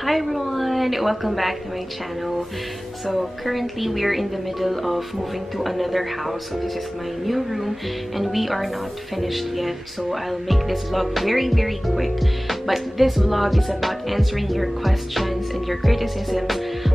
Hi everyone! Welcome back to my channel. So currently we're in the middle of moving to another house. So this is my new room and we are not finished yet. So I'll make this vlog very very quick. But this vlog is about answering your questions and your criticisms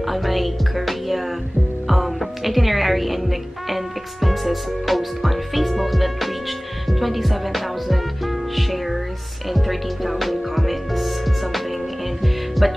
on my Korea um, itinerary and, and expenses post on Facebook that reached 27,000 shares and 13,000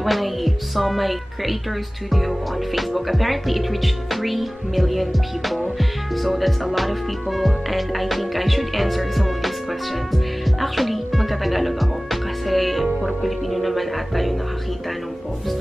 when I saw my creator studio on Facebook apparently it reached 3 million people so that's a lot of people and I think I should answer some of these questions actually magtatagalog ako kasi puro Pilipino naman ata yung nakakita ng post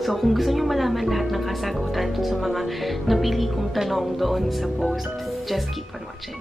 So, kung gusto nyo malaman lahat ng kasagutan sa mga napili kong tanong doon sa post, just keep on watching.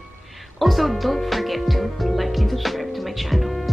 Also, don't forget to like and subscribe to my channel.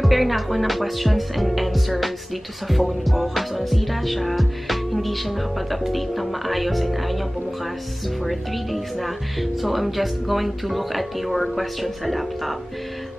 Nag-prepare na ako ng questions and answers dito sa phone ko. Kaso nasira siya, hindi siya nakapag-update ng maayos and ayaw niyang bumukas for 3 days na. So I'm just going to look at your questions sa laptop.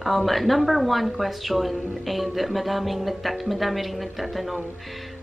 Um, number one question, and madaming nagtat madami ring nagtatanong.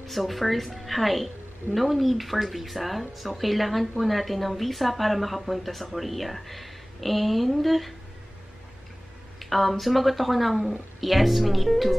So first, hi, no need for visa. So kailangan po natin ng visa para makapunta sa Korea. And um, sumagot ako ng yes, we need to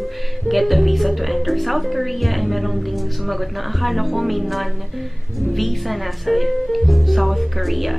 get the visa to enter South Korea. And meron ding sumagot na akala ko may non-visa na sa South Korea.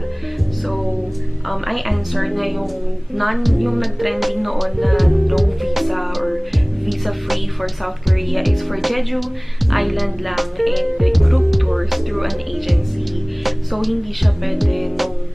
So, um, I answered na yung non, yung nag-trending noon na no visa or visa-free for South Korea is for Jeju Island lang and group tours through an agency. So, hindi siya pwede nung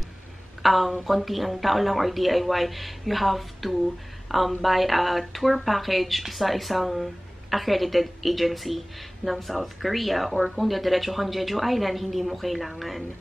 ang konting ang tao lang or DIY, you have to um, buy a tour package sa isang accredited agency ng South Korea or kung dediretso kang Jeju Island, hindi mo kailangan.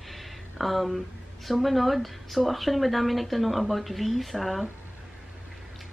Um, sumunod, so actually madami nagtanong about visa.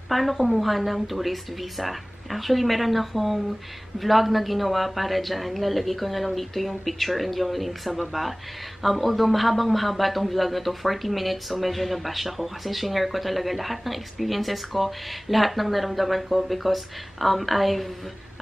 Paano kumuha ng tourist visa? Actually, meron akong vlog na ginawa para dyan. Lalagay ko na lang dito yung picture and yung link sa baba. Um, although mahabang mahaba tong vlog na to, 40 minutes, so medyo nabash ako. Kasi share ko talaga lahat ng experiences ko, lahat ng naramdaman ko because um, I've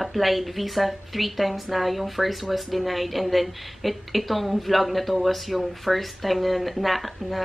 applied visa three times na. Yung first was denied and then it, itong vlog na to was yung first time na, na, na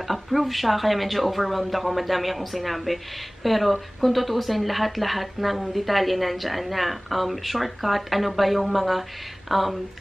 siya kaya medyo overwhelmed ako. Madami akong sinabi. Pero kung tutuusin lahat-lahat ng detalye nandyan na um, shortcut, ano ba yung mga um,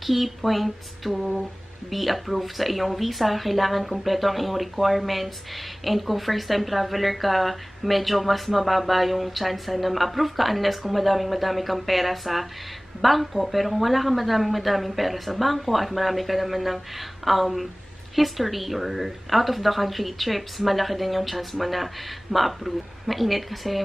key points to be approved sa iyong visa, kailangan kumpleto ang iyong requirements, and kung first time traveler ka, medyo mas mababa yung chance na ma-approve ka unless kung madaming madami kang pera sa bangko. Pero kung wala kang madaming madaming pera sa bangko at marami ka naman ng um, history or out of the country trips, malaki din yung chance mo na ma-approve. Mainit kasi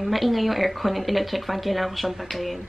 maingay yung aircon and electric fan, kailangan ko siyang patayin.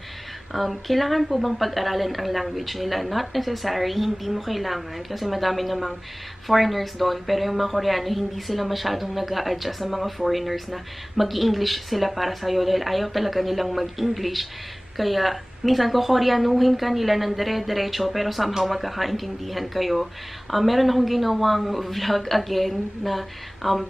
Um, kailangan po bang pag-aralan ang language nila? Not necessary, hindi mo kailangan kasi madami namang foreigners doon. Pero yung mga Koreano, hindi sila masyadong nag adjust sa mga foreigners na mag english sila para sa'yo dahil ayaw talaga nilang mag-English. Kaya, minsan ko koreanuhin ka nila ng dire-diretso pero somehow magkakaintindihan kayo. Um, meron akong ginawang vlog again na um,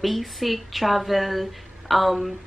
basic travel, um,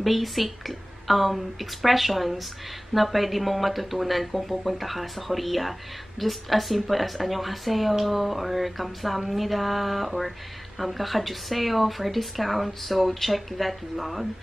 basic um, expressions na pwede mong matutunan kung pupunta ka sa Korea. Just as simple as annyeonghaseyo or kamsamnida or um, kakajuseo for discount. So, check that vlog.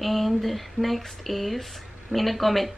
And next is may nag-comment.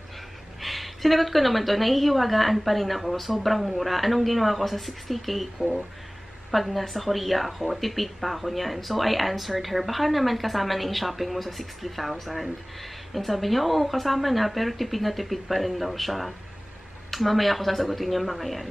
Sinagot ko naman to, nahihiwagaan pa rin ako. Sobrang mura. Anong ginawa ko sa 60k ko pag nasa Korea ako, tipid pa ako niyan. So, I answered her, baka naman kasama na yung shopping mo sa 60,000. And sabi niya, oo, kasama na, pero tipid na tipid pa rin daw siya. Mamaya ako sasagutin yung mga yan.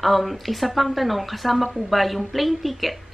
Um, isa pang tanong, kasama po ba yung plane ticket?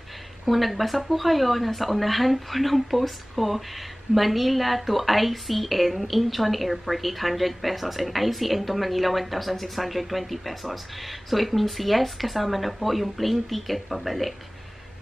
Kung nagbasa po kayo, nasa unahan po ng post ko, Manila to ICN, Incheon Airport, 800 pesos. And ICN to Manila, 1,620 pesos. So, it means yes, kasama na po yung plane ticket pabalik.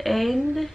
And,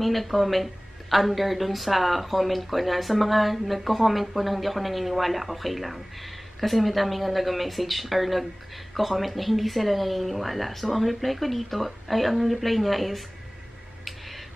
may nag-comment under dun sa comment ko na sa mga nagko-comment po na hindi ako naniniwala, okay lang. Kasi may dami nga nag-message or nagko-comment na hindi sila naniniwala. So, ang reply ko dito, ay ang reply niya is,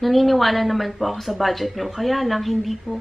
naniniwala naman po ako sa budget nyo. Kaya lang, hindi po,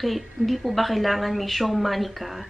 kay, hindi po ba kailangan may show money ka?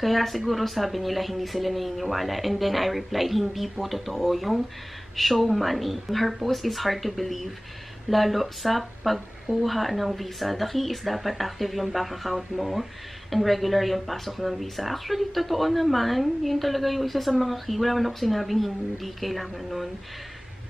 Kaya siguro sabi nila hindi sila naniniwala. And then I replied, hindi po totoo yung show money. Her post is hard to believe, lalo sa pagkuha ng visa. The key is dapat active yung bank account mo and regular yung pasok ng visa. Actually, totoo naman. Yun talaga yung isa sa mga key. Wala man ako sinabing hindi kailangan nun.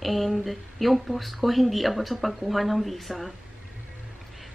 And yung post ko, hindi abot sa pagkuha ng visa.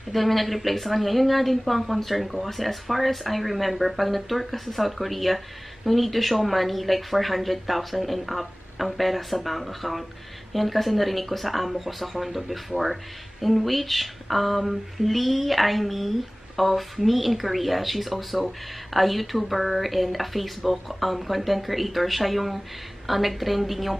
And then, may nag-reply sa kanya, yun nga din po ang concern ko. Kasi as far as I remember, pag nag-tour ka sa South Korea, you need to show money like 400,000 and up ang pera sa bank account. Yan kasi narinig ko sa amo ko sa condo before. In which, um, Lee Aimee of Me in Korea. She's also a YouTuber and a Facebook um, content creator. Siya yung uh, nag-trending yung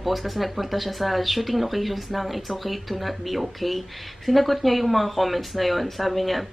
post kasi nagpunta siya sa shooting locations ng It's Okay to Not Be Okay. Sinagot niya yung mga comments na yon Sabi niya,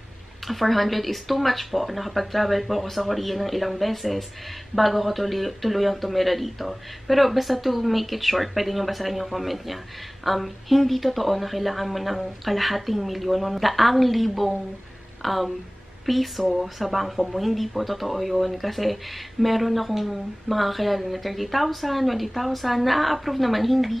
400 is too much po. Nakapag-travel po ako sa Korea ng ilang beses bago ko tuloy, tuluyang tumira dito. Pero basta to make it short, pwede nyo basahin yung comment niya. Um, hindi totoo na kailangan mo ng kalahating milyon, daang libong um, piso sa bangko mo. Hindi po totoo yun. Kasi meron akong mga kilala na 30,000, 20,000, na-approve naman. Hindi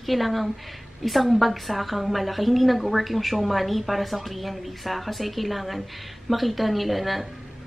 kailangang isang bagsakang malaki. Hindi nag-work yung show money para sa Korean visa kasi kailangan makita nila na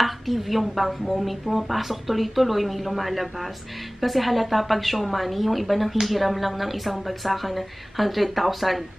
active yung bank mo, may pumapasok tuloy-tuloy, may lumalabas. Kasi halata pag show money, yung iba nang hihiram lang ng isang bagsakan na 100,000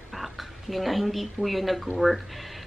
pack. Yun nga, hindi po yun nag-work.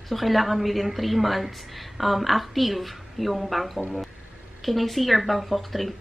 So, kailangan within 3 months, um, active yung banko mo. Can I see your Bangkok trip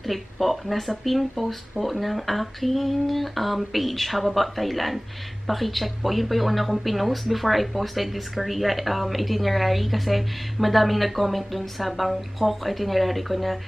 trip po. Nasa pin post po ng aking um, page, How About Thailand. Paki-check po. Yun po yung una kong pinost before I posted this Korea um, itinerary kasi madaming nag-comment dun sa Bangkok itinerary ko na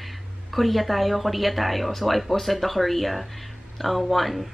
Korea tayo, Korea tayo. So, I posted the Korea uh, one.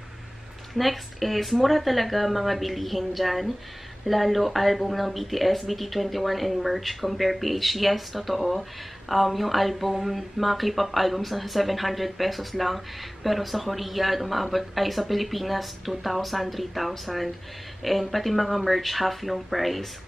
Next is, mura talaga mga bilihin dyan lalo album ng BTS, BT21 and Merch compare PH. Yes, totoo. Um, yung album, mga K-pop albums na 700 pesos lang. Pero sa Korea, umaabot, ay sa Pilipinas, 2,000, 3,000. And pati mga merch, half yung price.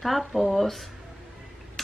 Tapos,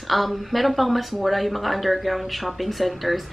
um, meron pang mas mura yung mga underground shopping centers.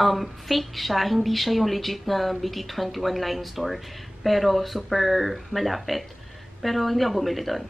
Um, fake siya, hindi siya yung legit na BT21 line store. Pero super malapit. Pero hindi ako bumili doon.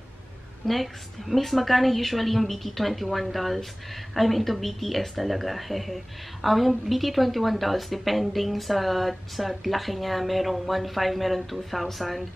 Next, Miss magkano usually yung BT21 dolls? I'm into BTS talaga, hehe. Um, yung BT21 dolls, depending sa, sa laki niya, merong 1.5, meron 2,000.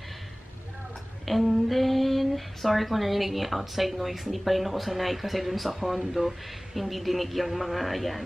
And then, sorry kung narinig niyo yung outside noise. Hindi pa rin ako sanay kasi dun sa condo, hindi dinig yung mga yan.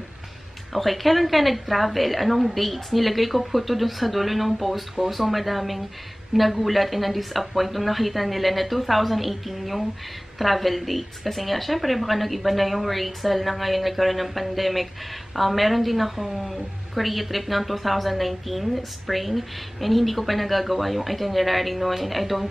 Okay, kailan ka nag-travel? Anong dates? Nilagay ko po ito dun sa dulo ng post ko. So, madaming nagulat and na-disappoint nung nakita nila na 2018 yung travel dates. Kasi nga, syempre, baka nag-iba na yung rates na ngayon nagkaroon ng pandemic. Uh, meron din akong Korea trip ng 2019, spring, and hindi ko pa nagagawa yung itinerary noon, and I don't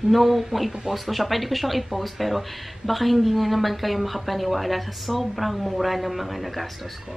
know kung ipopost ko siya. Pwede ko siyang ipost, pero baka hindi na naman kayo makapaniwala sa sobrang mura ng mga nagastos ko.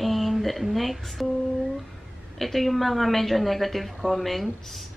And next, ito yung mga medyo negative comments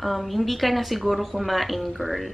um, hindi ka na siguro kumain, girl.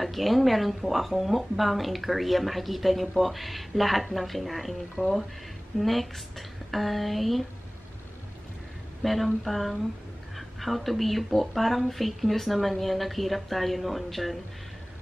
Again, meron po akong mukbang in Korea. Makikita niyo po lahat ng kinain ko. Next ay meron pang how to be you po. Parang fake news naman yan. Naghirap tayo noon dyan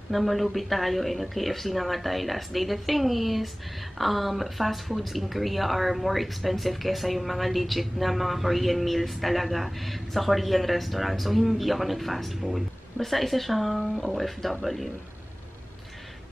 na malubi tayo eh nag-KFC na nga tayo last day. The thing is, um, fast foods in Korea are more expensive kesa yung mga legit na mga Korean meals talaga sa Korean restaurant. So, hindi ako nag-fast food. Basta isa siyang OFW.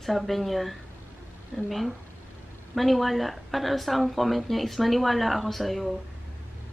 Sabi niya, I mean, maniwala, para sa ang comment niya is maniwala ako sa'yo.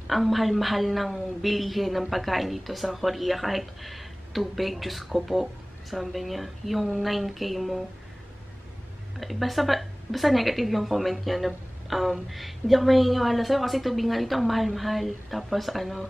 Ang mahal-mahal ng bilihin ng pagkain dito sa Korea kahit tubig, Diyos ko po sabi niya, yung 9K mo, basta, basta negative yung comment niya na um, hindi ako maniniwala sa'yo kasi tubig nga dito ang mahal-mahal. Tapos ano,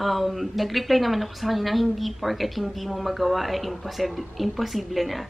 um, nag-reply naman ako sa kanya na hindi porket hindi mo magawa ay impossible, imposible na.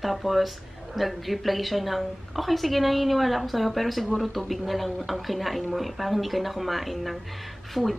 Tapos, nag-reply siya ng, okay, sige, naniniwala ako sa'yo, pero siguro tubig na lang ang kinain mo. Eh. Parang hindi ka na kumain ng food.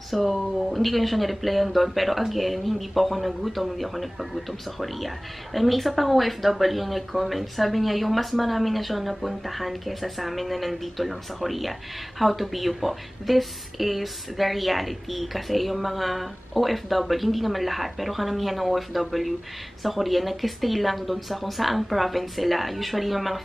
So, hindi ko na siya nireplyan doon. Pero again, hindi po ako nagutom. Hindi ako nagpagutom sa Korea. And may isa pang OFW yung nag-comment. Sabi niya, yung mas marami na siyang napuntahan kesa sa amin na nandito lang sa Korea. How to be you po. This is the reality. Kasi yung mga OFW, hindi naman lahat, pero kanamihan ng OFW sa Korea, nag-stay lang doon sa kung saang province sila. Usually, yung mga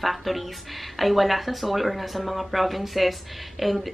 factories ay wala sa Seoul or nasa mga provinces. And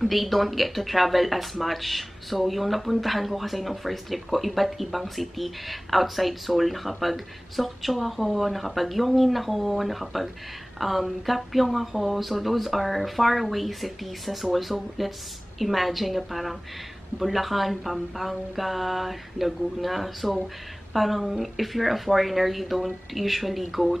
they don't get to travel as much. So, yung napuntahan ko kasi nung first trip ko, iba't ibang city outside Seoul. Nakapag Sokcho ako, nakapag Yongin ako, nakapag um, Gapyong ako. So, those are far away cities sa Seoul. So, let's imagine na parang Bulacan, Pampanga, Laguna. So, parang if you're a foreigner, you don't usually go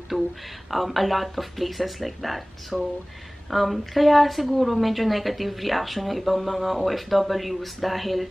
to um, a lot of places like that. So, Um, kaya siguro medyo negative reaction yung ibang mga OFWs dahil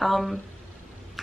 um,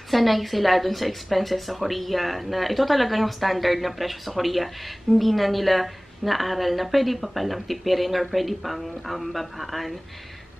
sanay sila dun sa expenses sa Korea na ito talaga yung standard na presyo sa Korea. Hindi na nila naaral na pwede pa palang tipirin or pwede pang um, babaan.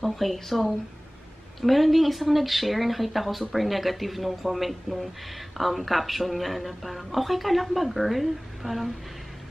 Okay, so meron ding isang nag-share, nakita ko super negative nung comment nung um, caption niya na parang, okay ka lang ba girl? Parang,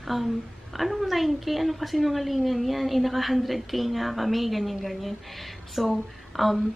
um, anong 9K? Ano kasi nungalingan yan? Eh, naka 100K nga kami, ganyan-ganyan. So, um,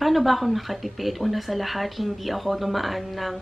paano ba ako nakatipid? Una sa lahat, hindi ako dumaan ng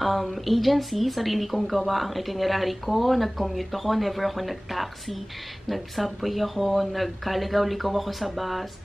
um, agency. Sarili kong gawa ang itinerary ko. Nag-commute ako. Never ako nag-taxi. Nag-subway ako. Nagkaligaw-ligaw ako sa bus.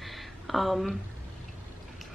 Um,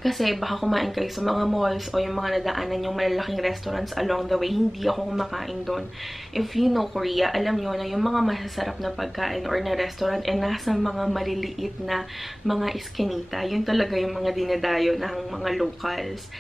kasi baka kumain kayo sa mga malls o yung mga nadaanan yung malalaking restaurants along the way. Hindi ako kumakain doon. If you know Korea, alam nyo na yung mga masasarap na pagkain or na restaurant ay nasa mga maliliit na mga iskinita. Yun talaga yung mga dinadayo ng mga locals.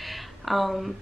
Um,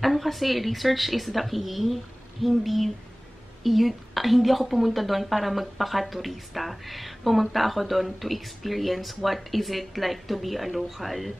ano kasi, research is the key. Hindi yun, hindi ako pumunta doon para magpaka-turista. Pumunta ako doon to experience what is it like to be a local.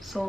So,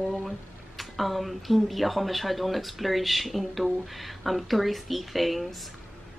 um, hindi ako masyadong nag-splurge into um, touristy things.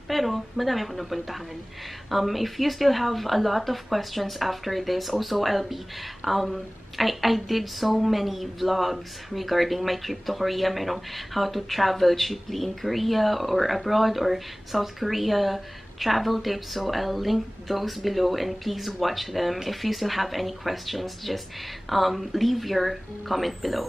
Pero, madami ako napuntahan. Um, if you still have a lot of questions after this, also I'll be, um, I, I did so many vlogs regarding my trip to Korea. Merong how to travel cheaply in Korea or abroad or South Korea, travel tips. So I'll link those below and please watch them. If you still have any questions just um, leave your comment below.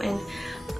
And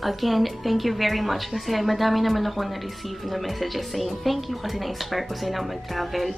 again thank you very much kasi madami naman ako na-receive na messages saying thank you kasi na-inspire ko silang mag-travel.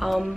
Um,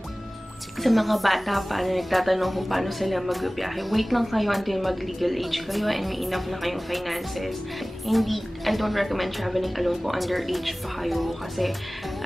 sa mga bata pa na nagtatanong kung paano sila magbibiyahe, wait lang kayo until mag-legal age kayo and may enough na kayong finances. Hindi, I don't recommend traveling alone kung underage pa kayo kasi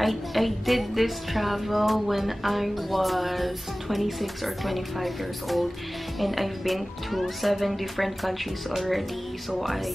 I, I did this travel when I was 26 or 25 years old and I've been to seven different countries already so I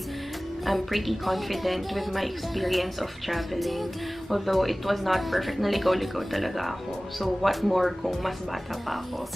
I'm pretty confident with my experience of traveling. Although it was not perfect, naligaw-ligaw talaga ako. So what more kung mas bata pa ako.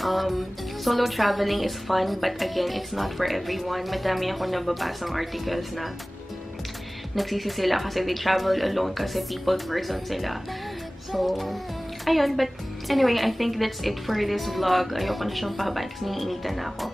Um, solo traveling is fun, but again, it's not for everyone. Madami ako nababasang articles na nagsisi sila kasi they travel alone kasi people person sila. So, ayun, but anyway, I think that's it for this vlog. Ayoko na siyang pahabain kasi naiinitan na ako.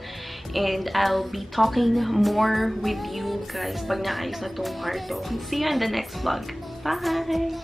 And I'll be talking more with you guys pag naayos na tong kwarto. See you in the next vlog. Bye!